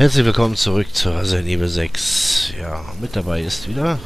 Herzlich willkommen zurück zu Resident Evil 6. Ja, mit dabei ist wieder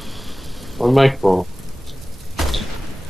Und Micro.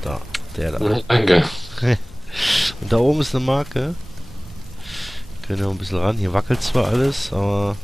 da, der da. Danke. Und da oben ist eine Marke. Können wir ein bisschen ran. Hier wackelt zwar alles, aber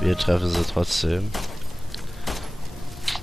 wir treffen sie trotzdem.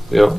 Ja.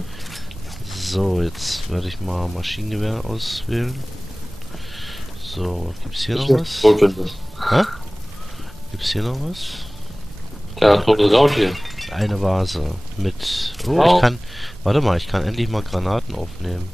So, jetzt werde ich mal Maschinengewehr auswählen. So, gibt's hier noch was? Hä? Gibt's hier noch was? Ja, rotes Raut hier. Eine Vase mit. Oh, Oh. ich kann. Warte mal, ich kann endlich mal Granaten aufnehmen.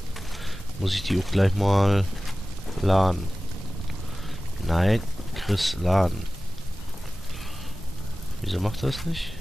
Muss ich die auch gleich mal laden? Nein, Chris, laden. Wieso macht das nicht?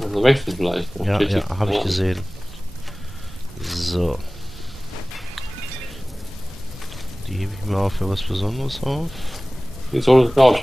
Also wechselt vielleicht. Ja, ja, habe ich gesehen. So. Die hebe ich mir auch für was Besonderes auf. Die ist rotes Raut.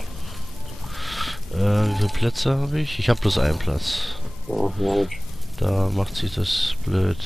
Äh, wie viele Plätze habe ich? Ich habe bloß einen Platz. Oh. Da macht sich das blöd.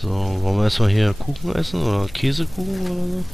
So, wollen wir erstmal hier Kuchen essen oder Käsekuchen oder so?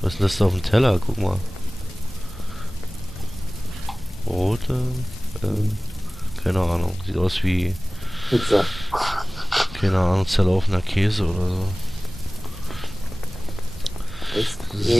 Was ist denn das da auf dem Teller? Guck mal. Rote, ähm, keine Ahnung. Sieht aus wie, Pizza. keine Ahnung, zerlaufener Käse oder so.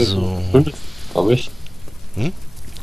So. Glaube ich. Hm?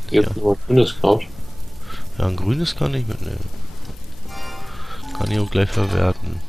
Jetzt Ja. nur grünes Kraut. Ja, ein grünes kann ich mitnehmen. Kann ich auch gleich verwerten.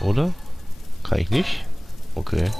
Oder? Kann ich nicht? Okay.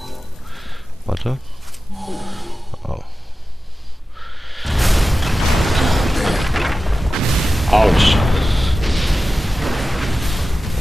Warte. Au. Autsch.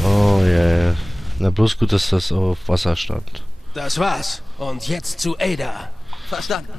Oh ja, yeah. Na bloß gut, dass das auf Wasser stand. Das war's. Und jetzt zu Ada. Verstanden.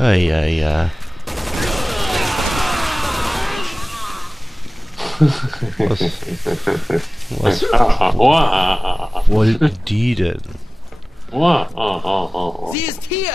Ah ja, ja. Was, was wollten die denn? Sie ist hier.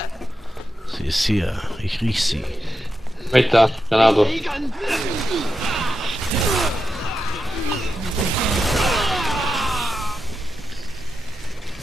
Sie ist hier. Ich riech sie. Weg da, Granate.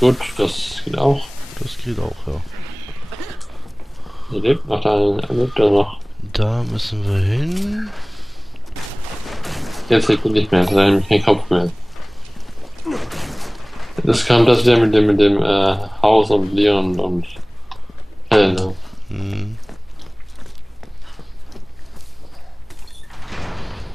Gut, das geht auch. Das geht auch, ja. Er lebt noch da, er lebt da noch. Da müssen wir hin. Jetzt lebt er nicht mehr, jetzt hat er keinen Kopf mehr. Das kam das wieder mit dem, mit dem äh, Haus und Leon und Helena. Hm.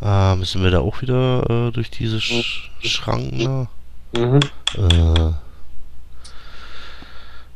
Ah, müssen wir da auch wieder äh, durch diese Sch Schranken da? Mhm. Äh,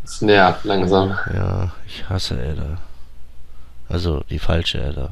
Das nervt langsam. ja, ich hasse Ada. Also die falsche Ada.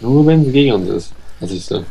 Nur wenn sie gegen uns ist. Das ist so.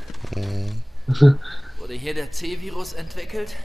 Wurde hier der C-Virus entwickelt?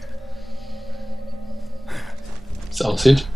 Wie es aussieht.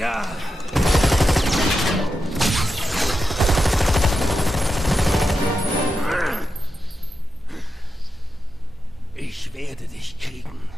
Ada. Ich werde dich kriegen.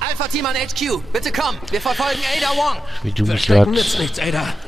Alpha Team an HQ, bitte komm, wir verfolgen Ada Wong. Wie du mich gerade,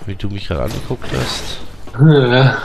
wie du mich gerade angeguckt hast, Ja.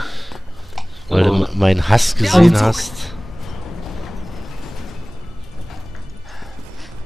weil Oh. du meinen Hass gesehen hast.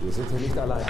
Wir sind hier nicht allein.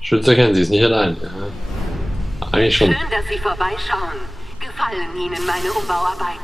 Schütze kennen sie ist nicht allein. Ja. Eigentlich schon. Schön, dass Sie vorbeischauen. Gefallen Ihnen meine Umbauarbeiten?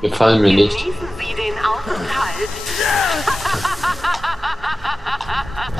Gefallen mir nicht. Genießen Sie den Aufenthalt.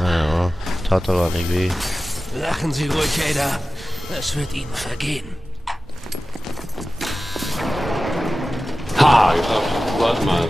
Naja, tat aber nicht weh. Lachen Sie ruhig, Ada. Es wird Ihnen vergehen. Ah, jetzt hab ich. Warte mal.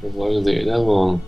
Wo wollte die Erinnerung?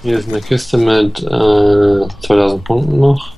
Hier ist eine Kiste mit äh, 2000 Punkten noch.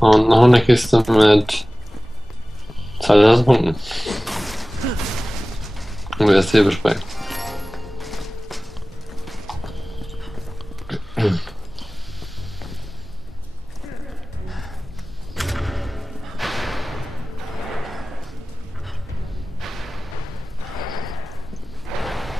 Und noch eine Kiste mit 2000 Punkten. Und Hilbespray.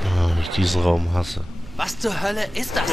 Ah, ich diesen Raum hasse. Was zur Hölle ist das?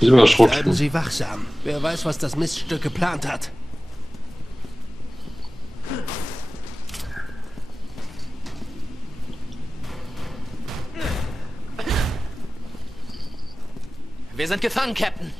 Immer Bleiben. Sie wachsam. Wer weiß, was das Miststück geplant hat. Wir sind gefangen, Captain.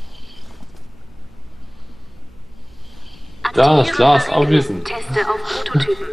Da, das Glas, Aktiviere auflösen. Teste auf Prototypen.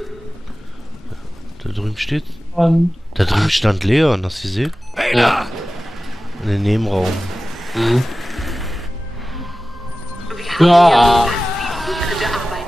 Da drüben steht. Da drüben stand Leon, hast du gesehen? Ja. In den Nebenraum. Wir haben Ja.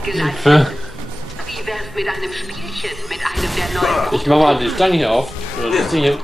Hilfe. Wie wär's mit einem Spielchen mit einem der neuen Ich mach mal die Stange hier auf. Oder das Ding hier.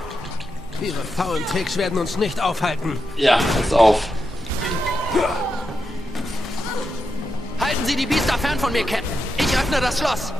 Ihre faulen Tricks werden uns nicht aufhalten. Ja, pass auf. Halten Sie die Biester fern von mir, Captain. Ich öffne das Schloss.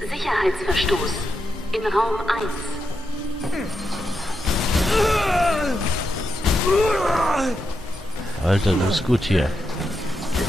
Sicherheitsverstoß in Raum 1. Alter, du bist gut hier.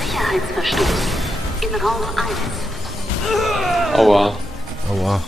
Sicherheitsverstoß in Raum 1. Aua. Aua.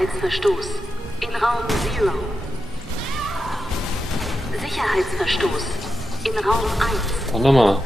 Sicherheitsverstoß in Raum 0. Sicherheitsverstoß in Raum 1. Und nochmal.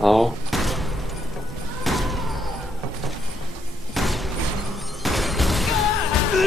Au.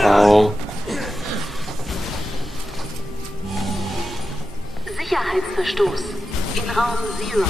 Au. Sicherheitsverstoß in Raum 0.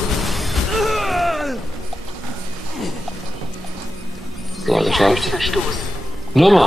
So, geschafft. Sicherheitsverstoß.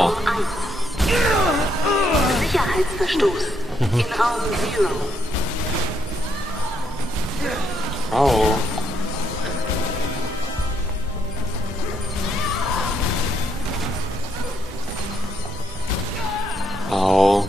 1. Sicherheitsverstoß in Raum 0. Au. Au.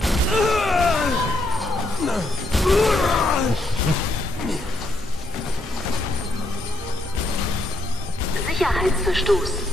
Sicherheitsverstoß.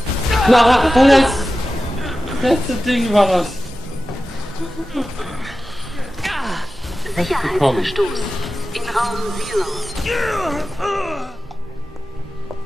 Na, das letzte Ding war das. Sicherheitsverstoß in Raum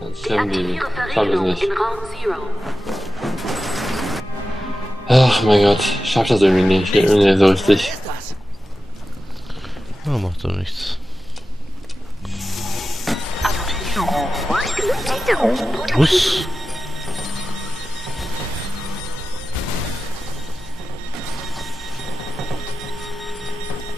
0. Jetzt sterben die. Ich es Verriegelung nicht. in Raum 0. Ach mein Gott, ich schaff das irgendwie nicht. Irgendwie nicht so richtig. Das? Ja, macht doch nichts. Was?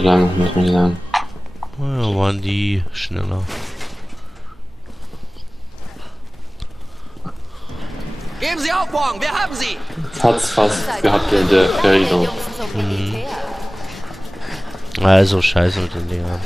Ich lang, muss mich lang. Ja, waren die schneller. Geben Sie auf, Wong. Wir haben Sie. Hat's fast gehabt in der Verriegelung. Also scheiße mit den Dingern.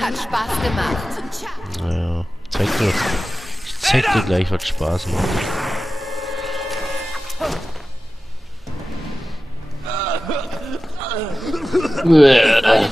Hat Spaß gemacht. Naja. Zeig dir. Ich zeig dir gleich, was Spaß macht.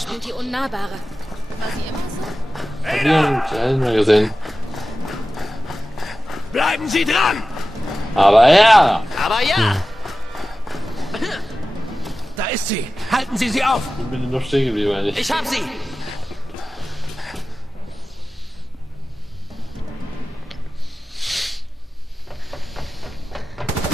Spielt die Unnahbare? War sie immer so? Hab ich ja nicht mal gesehen. Bleiben Sie dran! Aber ja! Aber ja. Da ist sie. Halten Sie sie auf. Ich bin noch stehen geblieben eigentlich. Ich hab Sie.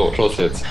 So, Schluss jetzt.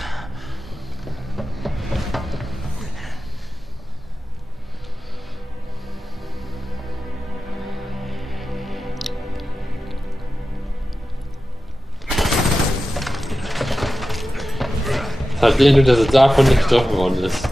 Hat den, dass es davon nicht getroffen worden ist.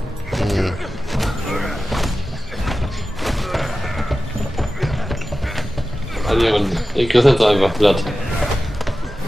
Adrian, ich krieg's jetzt einfach platt.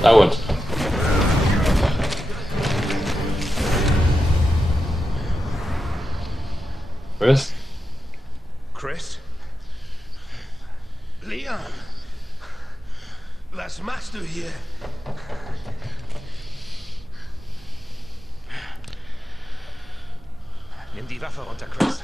Dauert. Was? Chris? Leon! Was machst du hier? Nimm die Waffe runter, Chris.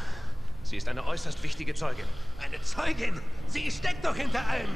Sie ist eine äußerst wichtige Zeugin. Eine Zeugin? Sie steckt doch hinter allem!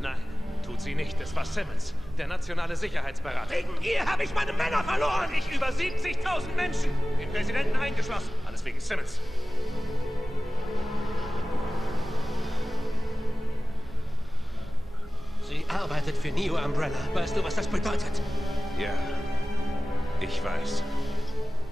Nein, tut sie nicht. Es war Simmons, der nationale Sicherheitsberater. Wegen ihr habe ich meine Männer verloren! Ich über 70.000 Menschen! Den Präsidenten eingeschlossen. Alles wegen Simmons. Arbeitet für Neo Umbrella. Weißt du, was das bedeutet? Ja, ich weiß.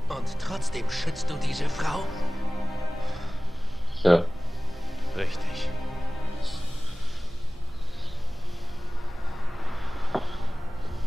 Und trotzdem schützt du diese Frau? Ja. Richtig.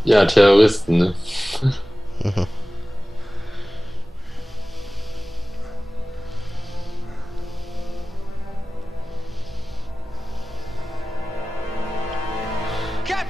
Ja, Terroristen, ne?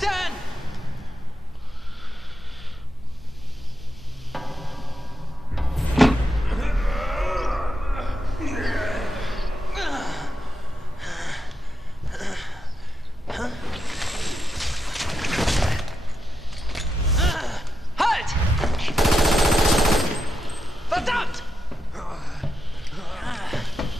Captain!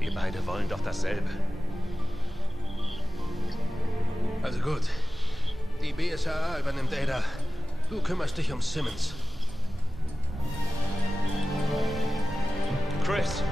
Wir beide wollen doch dasselbe. Also gut. Die BSAA übernimmt Ada. Du kümmerst dich um Simmons. Chris!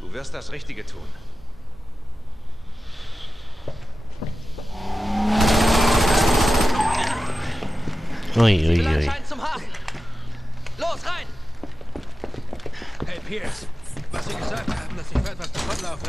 Du wirst das Richtige tun. Uiuiui. Will anscheinend zum Hafen. Los, rein! Hey Pierce, was Sie gesagt haben, dass ich für etwas davonlaufe.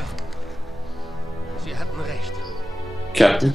Sie hatten recht. Captain.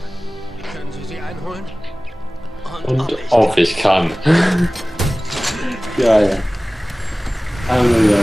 Können Sie sie einholen? Und auf ich kann. Geil. Halleluja.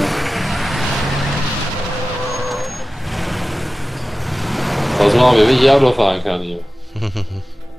Was machen wir, wenn ich Auto fahren kann hier?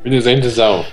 Wie eine sehnte Sau.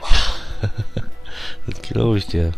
Das glaube ich dir.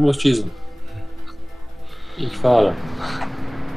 Du musst schießen. Ich fahre.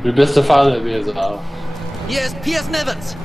Die beste Fahrer gewesen auch. Hier ist Piers Nivens.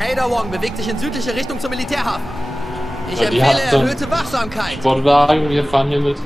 Ada Wong bewegt sich in südliche Richtung zum Militärhafen. Ich Ja, empfehle erhöhte Wachsamkeit. Sportwagen, wir fahren hier mit.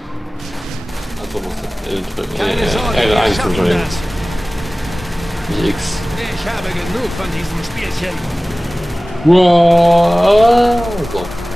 Also muss L, Keine Sorge, äh, wir L1, schaffen Entschuldigung. das. Nicht X. Ich habe genug von diesem Spielchen. Wow. So.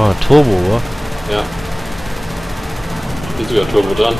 Ah, Turbo, wa? Ja. Ist sogar Turbo dran.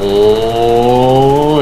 oh.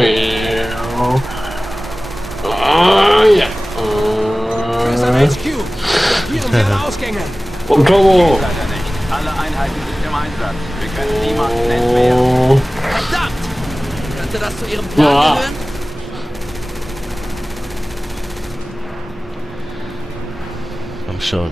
Ah, Äh. Blockieren wir ihre Ausgänge. Und Turbo. Alle Einheiten sind im Einsatz. Wir können niemanden entbehren. Oh. Verdammt! Könnte das zu Ihrem Plan Ja. gehören? Komm schon.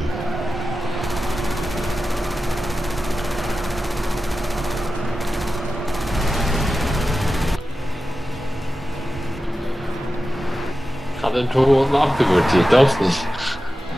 Gerade den Turbo unten abgewürgt. Ich glaub's nicht.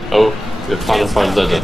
Oh, wir fahren auf falsche Seite.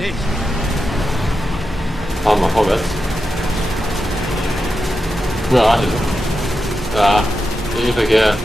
Fahren wir vorwärts. Ja, ja, eh verkehrt.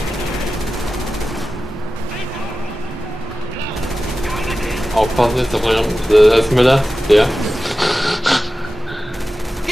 Aufpassen jetzt auf eurem, äh, Müller, der.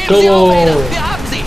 Ada! Wir haben sie!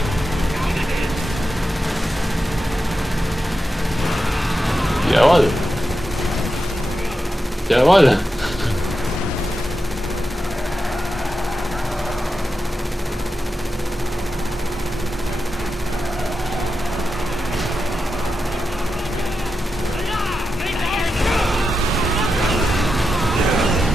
Jawohl. Jawohl.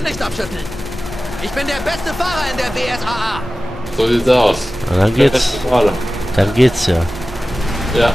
das Licht abschütteln. Ich bin der beste Fahrer in der BSAA. So sieht's aus. Na, dann geht's. Dann geht's ja. Ja.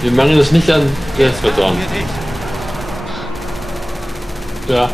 Wir mangeln es nicht an dich. Ja.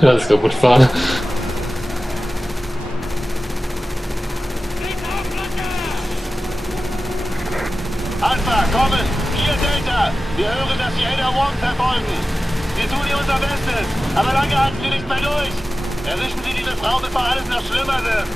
Alles kaputt fahren. Alpha, kommen! Hier Delta! Wir hören, dass Sie Ada Wong verfolgen. Wir tun hier unser Bestes, aber lange halten wir nicht mehr durch. Erwischen Sie diese Frau, bevor alles noch schlimmer wird.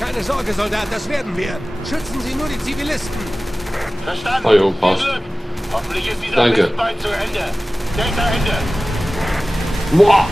Keine Sorge, Soldat, das werden wir. Schützen Sie nur die Zivilisten. Verstanden? Oh jo, passt. Hoffentlich ist dieser Danke. Bald zu Ende. Delta Ende. Boah!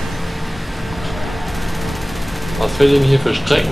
Was fällt denn hier für Strecken?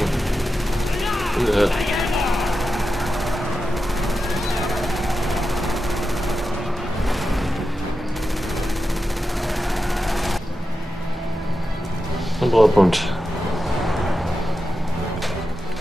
Ungehört. Kontrollpunkt.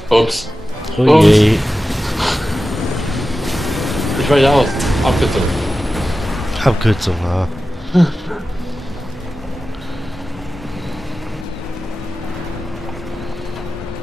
Ups. Oh je. Ich weiche aus. Abgezogen. Abkürzung, ja.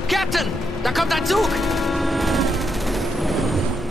Captain, da kommt ein Zug.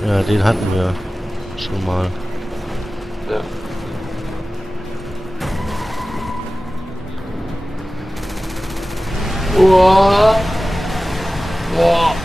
Ja, den hatten wir schon mal. Boah. Boah.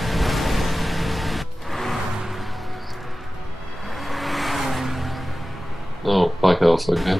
Oh, Parkhaus, okay.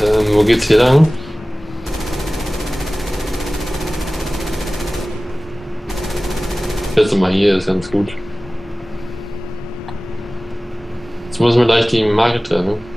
Ähm, wo geht's hier lang? Jetzt mal hier, ist ganz gut. Jetzt müssen wir gleich die Marke treffen.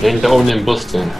Hängt da oben im Bus drin.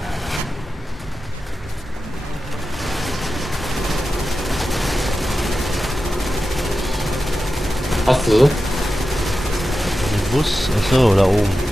Hast du sie? Den Bus, achso, da oben.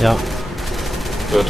Ja, Gut.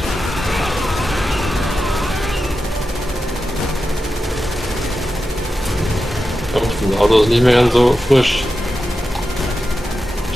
Das Auto ist nicht mehr ganz so frisch.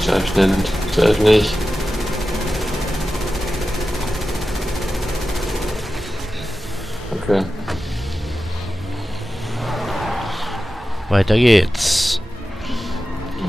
Steif schnell, steif nicht. Okay. Weiter geht's.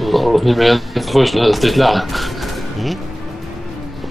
Das Auto ist nicht mehr ganz frisch, ne? Das ist dir klar. Hm?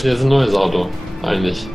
Hier ist ein neues Auto, eigentlich.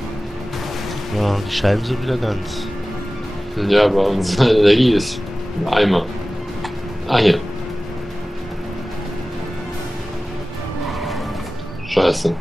Ja, die Scheiben sind wieder ganz. Ja, aber unsere Energie ist im Eimer. Ah, hier. Scheiße.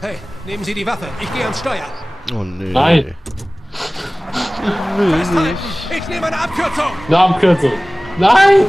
Hey, nehmen Sie die Waffe. Ich gehe ans Steuer. Oh nö. Nein. Festhalten! Ich nehme eine Abkürzung. Eine Abkürzung. Nein!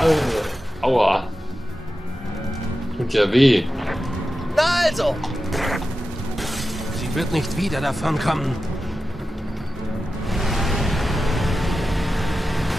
Alter. Aua. Tut ja weh. Na also, Sie wird nicht wieder davon kommen.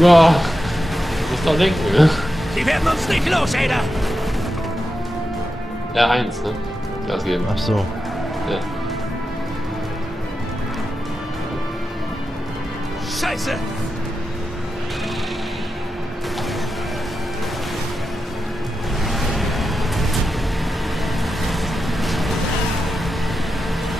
Ja. Muss doch denken, ne? Sie werden uns nicht los, Ada. R1, ne? Gas geben. Ach so. Ja. Scheiße.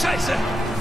Scheiße.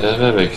Der wäre weg.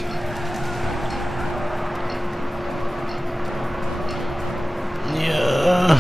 Ja.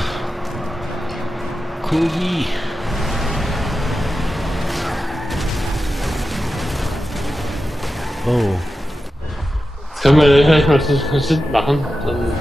Kugi. Oh. Jetzt können wir vielleicht mal einen Schnitt machen. Dann.